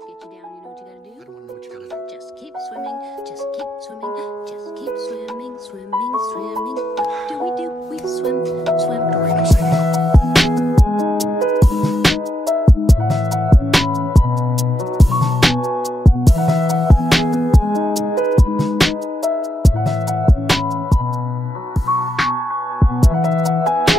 life get you down,